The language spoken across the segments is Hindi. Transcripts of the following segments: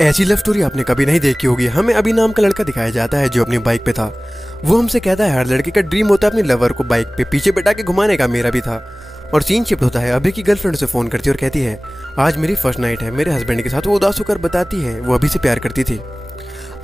ऐसी लव स्टोरी आपने कभी नहीं देखी होगी। हमें अभी नाम का लड़का दिखाया जाता है जो अपनी बाइक पे था। वो हमसे कहता है, हर लड़के का ड्रीम होता है अपनी लवर को बाइक पे पीछे बैठा के घुमाने का, मेरा भी था। और सीन शिफ्ट होता है। अभी की गर्लफ्रेंड से फ़ोन करती है और कहती है, आज मेरी फ़र्स्ट नाइट है। मेरे हस्बैंड के साथ वो उदास होकर बताती है। वो अभी से प्यार करती थी।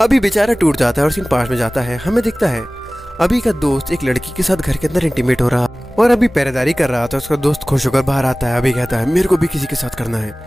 अभी बेचारा टूट जाता है और सीन पास में जाता है। हमें दिखता है, अभी का दोस्त एक लड़की के साथ घर के अंदर इंटीमेट हो रहा और अभी पहरेदारी कर रहा था। उसका दोस्त खुश होकर बाहर आता है। अभी कहता है, मेरे को भी किसी के साथ करना है।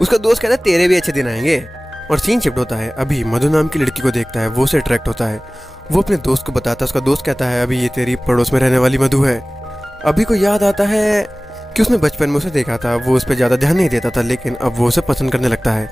उसका दोस्त कहता है, तेरे भी अच्छे दिन आएँगे। और सीन शिफ्ट होता है। अभी मधु नाम की लड़की को देखता है, वो उसे अट्रैक्ट होता है। वो अपने दोस्त को बताता है, उसका दोस्त कहता है, अभी ये तेरी पड़ोस में रहने वाली मधु है। अभी को याद आता है कि उसने बचपन में उसे देखा था, वो उस पर ज़्यादा ध्यान नहीं देता था, लेकिन अब वो उसे पसंद करने लगता है।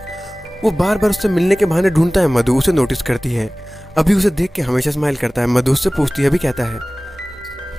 वो बार बार उससे मिलने के बहाने ढूंढता है, मधु उसे नोटिस करती है। अभी उसे देख के हमेशा स्माइल करता है, मधु उससे पूछती है, अभी कहता है?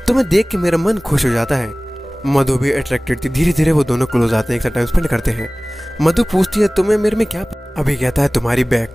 तुम्हें देख के मेरा मन खुश हो जाता है। मधु भी अट्रैक्टेड थी। धीरे धीरे वो दोनों क्लोज आते हैं, एक साथ टाइम स्पेंड करते हैं। मधु पूछती है, तुम्हें मेरे में क्या अभी कहता है, तुम्हारी बैग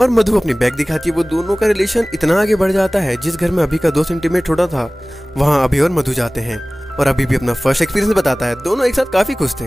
और मधु अपनी बैग दिखाती है। वो दोनों का रिलेशन इतना आगे बढ़ जाता है, जिस घर में अभी का दोस्त इंटीमेट छोटा था, वहाँ अभी और मधु जाते हैं। और अभी भी अपना फ़र्स्ट एक्सपीरियंस बताता है। दोनों एक साथ काफ़ी खुश थे।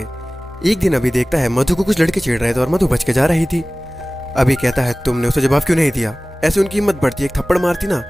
एक दिन अभी देखता है, मधु को कुछ लड़के छेड़ रहे थे और मधु बच के जा रही थी। अभी कहता है, तुमने उसे जवाब क्यों नहीं दिया? ऐसे उनकी हिम्मत बढ़ती है। एक थप्पड़ मारती ना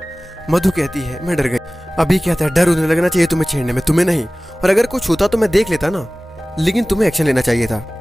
मधु कहती है, मैं डर गई। अभी कहता है डर उन्हें लगना चाहिए तुम्हें छेड़ने में, तुम्हें नहीं। और अगर कुछ होता तो मैं देख लेता ना। लेकिन तुम्हें एक्शन लेना चाहिए था।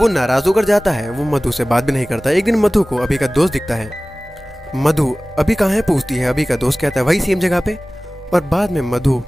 वो नाराज़ होकर जाता है। वो मधु से बात भी नहीं करता। एक दिन मधु को अभी का दोस्त दिखता है। मधु अभी कहाँ है पूछती है। अभी का दोस्त कहता है, वही सेम जगह पे? और बाद में मधु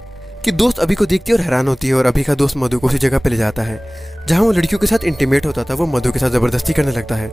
कि दोस्त अभी को देखती है और हैरान होती है और अभी का दोस्त मधु को उसी जगह पे ले जाता है। जहाँ वो लड़कियों के साथ इंटीमेट होता था, वो मधु के साथ ज़बरदस्ती करने लगता है।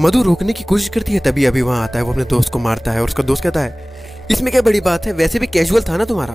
मधु रोकने की कोशिश करती है, तभी अभी वहाँ आता है। वो अपने दोस्त को मारता है और उसका दोस्त कहता है इसमें क्या बड़ी बात है? वैसे भी कैजुअल था ना तुम्हारा?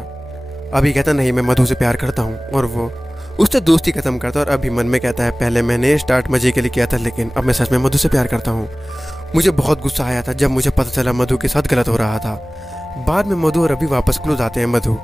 अभी कहता, नहीं, मैं मधु से प्यार करता हूँ। और वो उससे दोस्ती खत्म करता और अभी मन में कहता है, पहले मैंने स्टार्ट मज़े के लिए किया था, लेकिन अब मैं सच में मधु से प्यार करता हूँ। मुझे बहुत गुस्सा आया था जब मुझे पता चला मधु के साथ गलत हो रहा था। बाद में मधु और अभी वापस क्लोज आते हैं, मधु।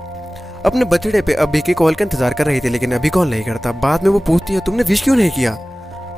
अपने बर्थडे पे अभी के कॉल का इंतज़ार कर रही थी, लेकिन अभी कॉल नहीं करता। बाद में वो पूछती है, तुमने विश क्यों नहीं किया?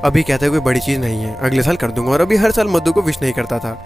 अभी कहता है, कोई बड़ी चीज़ नहीं है, अगले साल कर दूँगा। और अभी हर साल मधु को विश नहीं करता था।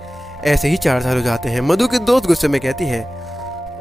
ऐसे ही चार साल हो जाते हैं। मधु के दोस्त गुस्से में कहती है,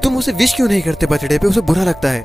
तुम उसे विश क्यों नहीं करते बर्थडे पे? उसे बुरा लगता है।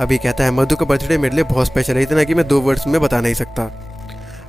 अभी कहता है, मधु का बर्थडे मेरे लिए बहुत स्पेशल है, इतना कि मैं दो वर्ड्स में बता नहीं सकता।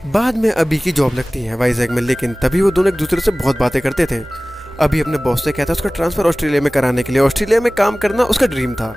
बाद में अभी की जॉब लगती है वाइजैग में, लेकिन तभी वो दोनों एक दूसरे से बहुत बातें करते थे। अभी अपने बॉस से कहता उसका ट्रांसफ़र ऑस्ट्रेलिया में कराने के लिए ऑस्ट्रेलिया में काम करना उसका ड्रीम था।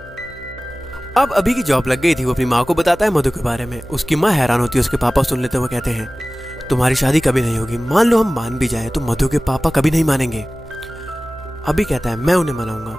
अब अभी की जॉब लग गई थी, वो अपनी माँ को बताता है मधु के बारे में। उसकी माँ हैरान होती है, उसके पापा सुन लेते हुए कहते हैं तुम्हारी शादी कभी नहीं होगी। मान लो हम मान भी जाए तो मधु के पापा कभी नहीं मानेंगे। अभी कहता है, मैं उन्हें मनाऊँगा।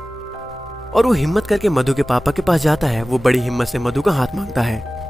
और वो हिम्मत करके मधु के पापा के पास जाता है। वो बड़ी हिम्मत से मधु का हाथ माँगता है।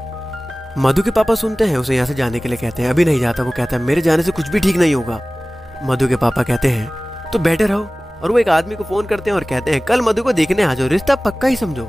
मधु के पापा सुनते हैं, उसे यहाँ से जाने के लिए कहते हैं। अभी नहीं जाता, वो कहता है, मेरे जाने से कुछ भी ठीक नहीं होगा। मधु के पापा कहते हैं तो बैठे रहो। और वो एक आदमी को फ़ोन करते हैं और कहते हैं, कल मधु को देखने आ जाओ, रिश्ता पक्का ही समझो।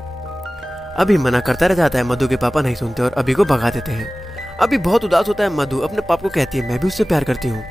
अभी मना करता रह जाता है, मधु के पापा नहीं सुनते और अभी को भगा देते हैं। अभी बहुत उदास होता है मधु, अपने पापा को कहती है, मैं भी उससे प्यार करती हूँ।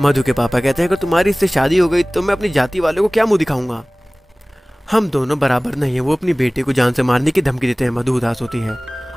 मधु के पापा कहते हैं, अगर तुम्हारी इससे शादी हो गई तो मैं अपनी जाति वाले को क्या मुँह दिखाऊँगा? हम दोनों बराबर नहीं है, वो अपनी बेटी को जान से मारने की धमकी देते हैं, मधु उदास होती है।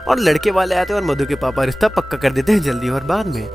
और लड़के वाले आते हैं और मधु के पापा रिश्ता पक्का कर देते हैं जल्दी और बाद में।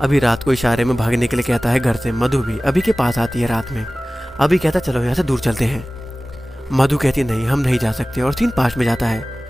अभी रात को इशारे में भागने के लिए कहता है घर से, मधु भी अभी के पास आती है रात में। अभी कहता, चलो यहाँ से दूर चलते हैं। मधु कहती नहीं, हम नहीं जा सकते। और सीन पास में जाता है।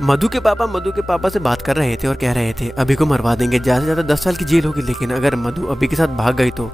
मधु के पापा, मधु के पापा से बात कर रहे थे और कह रहे थे, अभी को मरवा देंगे। ज़्यादा से ज़्यादा दस साल की जेल होगी, लेकिन अगर मधु अभी के साथ भाग गई तो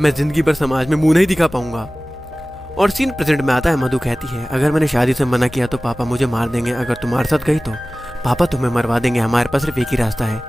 मैं ज़िंदगी भर समाज में मुँह नहीं दिखा पाऊँगा। और सीन प्रेजेंट में आता है, मधु कहती है, अगर मैंने शादी से मना किया तो पापा मुझे मार देंगे। अगर तुम्हारे साथ गई तो पापा तुम्हें मरवा देंगे। हमारे पास सिर्फ़ एक ही रास्ता है।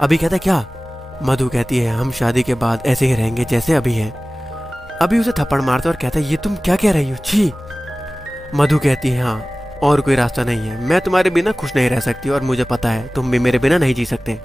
अभी कहता है, क्या? मधु कहती है, हम शादी के बाद ऐसे ही रहेंगे जैसे अभी है। अभी उसे थप्पड़ मारता और कहता है, ये तुम क्या कह रही हो? छी! मधु कहती है हाँ और कोई रास्ता नहीं है। मैं तुम्हारे बिना खुश नहीं रह सकती और मुझे पता है, तुम भी मेरे बिना नहीं जी सकते।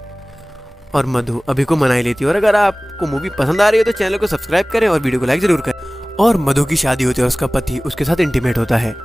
और मधु, अभी को मनाई लेती है और अगर आपको मूवी पसंद आ रही हो तो चैनल को सब्सक्राइब करें और वीडियो को लाइक ज़रूर करें। और मधु की शादी होती है और उसका पति उसके साथ इंटीमेट होता है।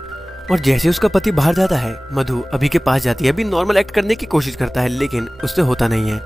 और जैसे उसका पति बाहर जाता है, मधु अभी के पास जाती है, अभी नॉर्मल एक्ट करने की कोशिश करता है, लेकिन उससे होता नहीं है।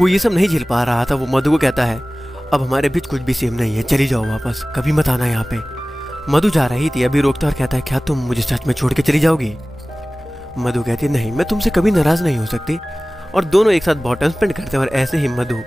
वो ये सब नहीं झेल पा रहा था, वो मधु को कहता है, अब हमारे बीच कुछ भी सेम नहीं है, चली जाओ वापस, कभी मत आना यहाँ पे। मधु जा रही थी, अभी रोकता और कहता है, क्या तुम मुझे सच में छोड़ के चली जाओगी? मधु कहती नहीं, मैं तुमसे कभी नाराज़ नहीं हो सकती। और दोनों एक साथ बहुत टाइम स्पेंड करते और ऐसे ही मधु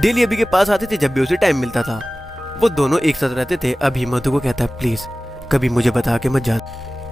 डेली अभी के पास आते थे जब भी उसे टाइम मिलता था। वो दोनों एक साथ रहते थे, अभी मधु को कहता है, प्लीज़, कभी मुझे बता के मत जा,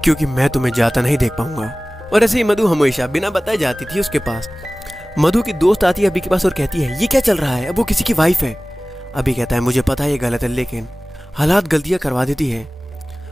क्योंकि मैं तुम्हें जाता नहीं देख पाऊँगा। और ऐसे ही मधु हमेशा बिना बताए जाती थी उसके पास। मधु की दोस्त आती है अभी के पास और कहती है, ये क्या चल रहा है? अब वो किसी की वाइफ है। अभी कहता है, मुझे पता है ये गलत है, लेकिन हालात गलतियाँ करवा देती है।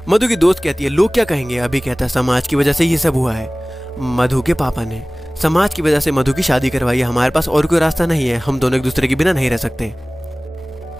मधु की दोस्त कहती है, लोग क्या कहेंगे? अभी कहता है, समाज की वजह से ये सब हुआ है। मधु के पापा ने, समाज की वजह से मधु की शादी करवाई है, हमारे पास और कोई रास्ता नहीं है, हम दोनों एक दूसरे के बिना नहीं रह सकते।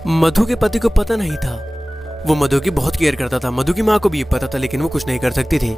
मधु के पति को पता नहीं था। वो मधु की बहुत केयर करता था, मधु की माँ को भी पता था, लेकिन वो कुछ नहीं कर सकती थी।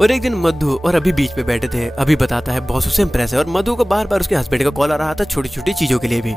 और एक दिन मधु और अभी बीच पे बैठे थे, अभी बताता है, बॉस उससे इंप्रेस है। और मधु को बार बार उसके हस्बैंड का कॉल आ रहा था छोटी छोटी चीज़ों के लिए भी।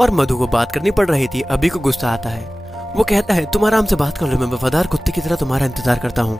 और मधु को बात करनी पड़ रही थी, अभी को गुस्सा आता है। वो कहता है, तुम आराम से बात कर लो, मैं वफादार कुत्ते की तरह तुम्हारा इंतज़ार करता हूँ।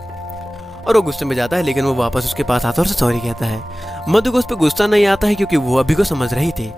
और वो गुस्से में जाता है, लेकिन वो वापस उसके पास आता है और सॉरी कहता है। मधु को उस पर गुस्सा नहीं आता है, क्योंकि वो अभी को समझ रही थी।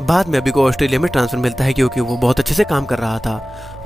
बाद में अभी को ऑस्ट्रेलिया में ट्रांसफ़र मिलता है, क्योंकि वो बहुत अच्छे से काम कर रहा था।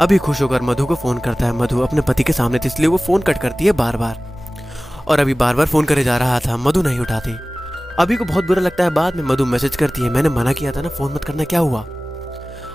अभी खुश होकर मधु को फ़ोन करता है। मधु अपने पति के सामने थी, इसलिए वो फ़ोन कट करती है बार बार और अभी बार बार फ़ोन करे जा रहा था, मधु नहीं उठाती। अभी को बहुत बुरा लगता है, बाद में मधु मैसेज करती है, मैंने मना किया था ना, फ़ोन मत करना, क्या हुआ?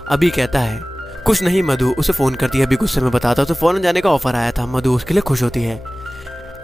अभी कहता है कुछ नहीं, मधु। उसे फ़ोन करती है। अभी गुस्से में बताता तो फ़ौरन जाने का ऑफ़र आया था। मधु उसके लिए खुश होती है।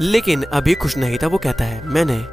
लेकिन अभी खुश नहीं था, वो कहता है, मैंने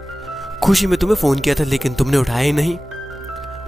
खुशी में तुम्हें फ़ोन किया था, लेकिन तुमने उठाया ही नहीं।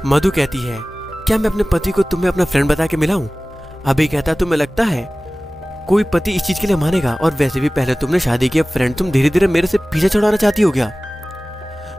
मधु कहती है, क्या मैं अपने पति को तुम्हें अपना फ्रेंड बता के मिलाऊं अभी कहता, तुम्हें लगता है कोई पति इस चीज़ के लिए मानेगा? और वैसे भी पहले तुमने शादी किया फ्रेंड तुम धीरे धीरे मेरे से पीछे छुड़ाना चाहती हो क्या?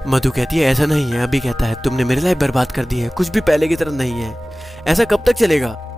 मधु कहती है, ऐसा नहीं है। अभी कहता है, तुमने मेरी लाइफ बर्बाद कर दी है। कुछ भी पहले की तरह नहीं है। ऐसा कब तक चलेगा?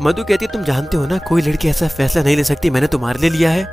मधु कहती है, तुम जानते हो ना, कोई लड़की ऐसा फैसला नहीं ले सकती, मैंने तुम्हारे लिए लिया है।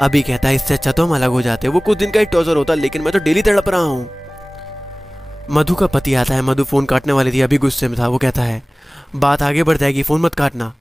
अभी कहता है, इससे अच्छा तो हम अलग हो जाते वो कुछ दिन का ही टॉर्चर होता लेकिन मैं तो डेली तड़प रहा हूँ। मधु का पति आता है, मधु फ़ोन काटने वाली थी, अभी गुस्से में था, वो कहता है, बात आगे बढ़ जाएगी, फ़ोन मत काटना।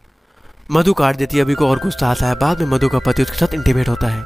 मधु काट देती अभी को और गुस्सा आता है बाद में मधु का पति उसके साथ इंटीमेट होता है।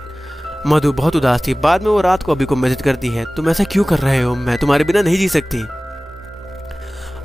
मधु बहुत उदास थी। बाद में वो रात को अभी को मैसेज करती है, तुम ऐसा क्यों कर रहे हो? मैं तुम्हारे बिना नहीं जी सकती।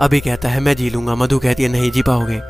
अभी कहता है, मैं जी लूँगा। मधु कहती है, नहीं जी पाओगे।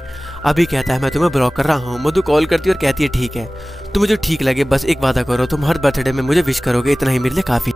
अभी कहता है, मैं तुम्हें ब्लॉक कर रहा हूँ। मधु कॉल करती है और कहती है, ठीक है। तो मुझे ठीक लगे, बस एक वादा करो, तुम हर बर्थडे में मुझे विश करोगे, इतना ही मेरे लिए काफ़ी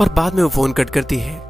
और बाद में वो फ़ोन कट करती है।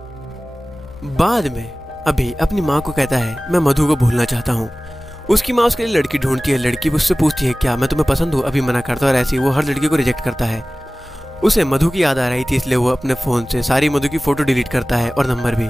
बाद में अभी अपनी माँ को कहता है, मैं मधु को भूलना चाहता हूँ। उसकी माँ उसके लिए लड़की ढूंढती है, लड़की उससे पूछती है, क्या मैं तुम्हें पसंद हूँ? अभी मना करता और ऐसी वो हर लड़की को रिजेक्ट करता है। उसे मधु की याद आ रही थी, इसलिए वो अपने फ़ोन से सारी मधु की फ़ोटो डिलीट करता है और नंबर भी।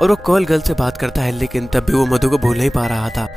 और वो कॉल गर्ल से बात करता है, लेकिन तब भी वो मधु को भूल नहीं पा रहा था।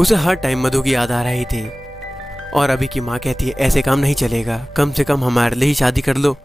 उसे हर टाइम मधु की याद आ रही थी। और अभी की माँ कहती है, ऐसे काम नहीं चलेगा। कम से कम हमारे लिए ही शादी कर लो।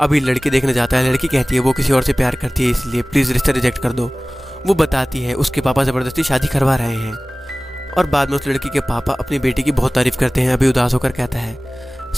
अभी लड़की देखने जाता है, लड़की कहती है, वो किसी और से प्यार करती है, इसलिए प्लीज़ रिश्ता रिजेक्ट कर दो। वो बताती है, उसके पापा ज़बरदस्ती शादी करवा रहे हैं। और बाद में उस लड़की के पापा अपनी बेटी की बहुत तारीफ़ करते हैं, अभी उदास होकर कहता है,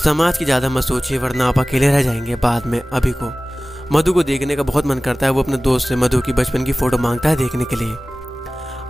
समाज की ज़्यादा मत सोचिए, वरना आप अकेले रह जाएँगे बाद में अभी को। मधु को देखने का बहुत मन करता है, वो अपने दोस्त से मधु की बचपन की फ़ोटो माँगता है देखने के लिए।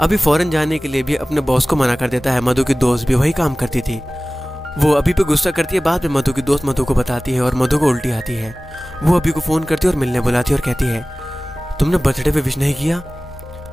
अभी फ़ौरन जाने के लिए भी अपने बॉस को मना कर देता है, मधु की दोस्त भी वही काम करती थी। वो अभी पे गुस्सा करती है, बाद में मधु की दोस्त मधु को बताती है और मधु को उल्टी आती है। वो अभी को फ़ोन करती है और मिलने बुलाती है और कहती है, तुमने बर्थडे पे विश नहीं किया?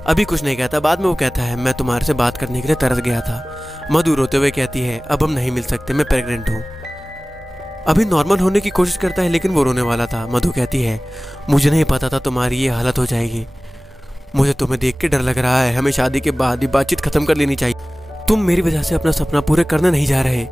अभी कुछ नहीं कहता, बाद में वो कहता है, मैं तुम्हारे से बात करने के लिए तरस गया था। मधु रोते हुए कहती है, अब हम नहीं मिल सकते, मैं प्रेग्नेंट हूँ। अभी नॉर्मल होने की कोशिश करता है, लेकिन वो रोने वाला था। मधु कहती है, मुझे नहीं पता था तुम्हारी ये हालत हो जाएगी। मुझे तुम्हें देख के डर लग रहा है। हमें शादी के बाद ही बातचीत खत्म कर लेनी चाहिए। तुम मेरी वजह से अपना सपना पूरे करने नहीं जा रहे।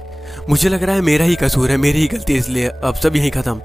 मुझे लग रहा है मेरा ही कसूर है, मेरी ही गलती इसलिए अब सब यही खत्म।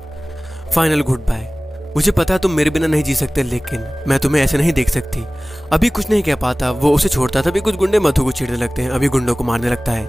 फाइनल गुड बाय मुझे पता है तुम मेरे बिना नहीं जी सकते, लेकिन मैं तुम्हें ऐसे नहीं देख सकती। अभी कुछ नहीं कह पाता, वो उसे छोड़ता था अभी कुछ गुंडे मधु को छेड़ने लगते हैं, अभी गुंडों को मारने लगता है।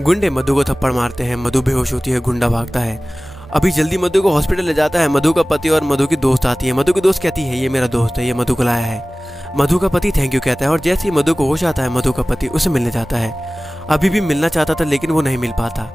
गुंडे मधु को थप्पड़ मारते हैं, मधु बेहोश होती है, गुंडा भागता है। अभी जल्दी मधु को हॉस्पिटल ले जाता है, मधु का पति और मधु की दोस्त आती है। मधु की दोस्त कहती है, ये मेरा दोस्त है, ये मधु को लाया है। मधु का पति थैंक यू कहता है और जैसे ही मधु को होश आता है, मधु का पति उसे मिलने जाता है। अभी भी मिलना चाहता था, लेकिन वो नहीं मिल पाता।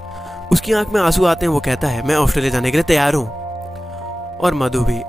उसकी आँख में आँसू आते हैं, वो कहता है, मैं ऑस्ट्रेलिया जाने के लिए तैयार हूँ। और मधु भी,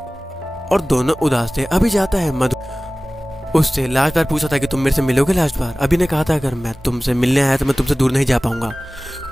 और दोनों उदास थे। अभी जाता है मधु उससे लास्ट बार पूछा था कि तुम मेरे से मिलोगे लास्ट बार? अभी ने कहा था, अगर मैं तुमसे मिलने आया तो मैं तुमसे दूर नहीं जा पाऊँगा।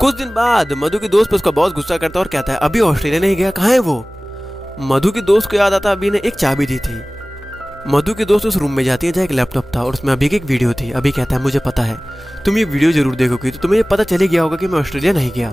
कुछ दिन बाद मधु की दोस्त पर उसका बहुत गुस्सा करता है और कहता है, अभी ऑस्ट्रेलिया नहीं गया, कहाँ है वो? मधु के दोस्त को याद आता अभी ने एक चाबी दी थी। मधु के दोस्त उस रूम में जाती है जहाँ एक लैपटॉप था और उसमें अभी की एक वीडियो थी। अभी कहता है, मुझे पता है, तुम ये वीडियो ज़रूर देखोगी तो तुम्हें ये पता चले गया होगा कि मैं ऑस्ट्रेलिया नहीं गया,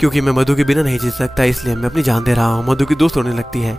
क्योंकि मैं मधु के बिना नहीं जी सकता, इसलिए मैं अपनी जान दे रहा हूँ। मधु की दोस्त होने लगती है।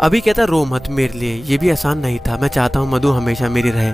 अभी कहता, रो मत मेरे लिए, ये भी आसान नहीं था। मैं चाहता हूँ मधु हमेशा मेरी रहे।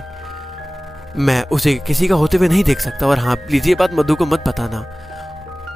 मैं उसे किसी का होते हुए नहीं देख सकता और हाँ प्लीज़ ये बात मधु को मत बताना।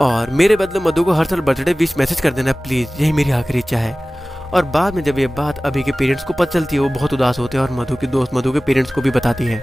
और मेरे बदले मधु को हर साल बर्थडे विश मैसेज कर देना, प्लीज़, यही मेरी आखिरी इच्छा है। और बाद में जब ये बात अभी के पेरेंट्स को पता चलती है, वो बहुत उदास होते हैं और मधु की दोस्त मधु के पेरेंट्स को भी बताती है।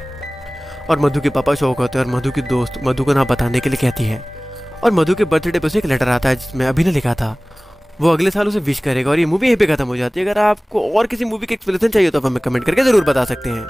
और मधु के पापा शौक होते हैं और मधु की दोस्त मधु को ना बताने के लिए कहती है। और मधु के बर्थडे पर उसे एक लेटर आता है जिसमें अभी ने लिखा था वो अगले साल उसे विश करेगा और ये मूवी यहीं पे खत्म हो जाती है। अगर आपको और किसी मूवी की एक्सप्लेनेशन चाहिए तो आप हमें कमेंट करके ज़रूर बता सकते हैं।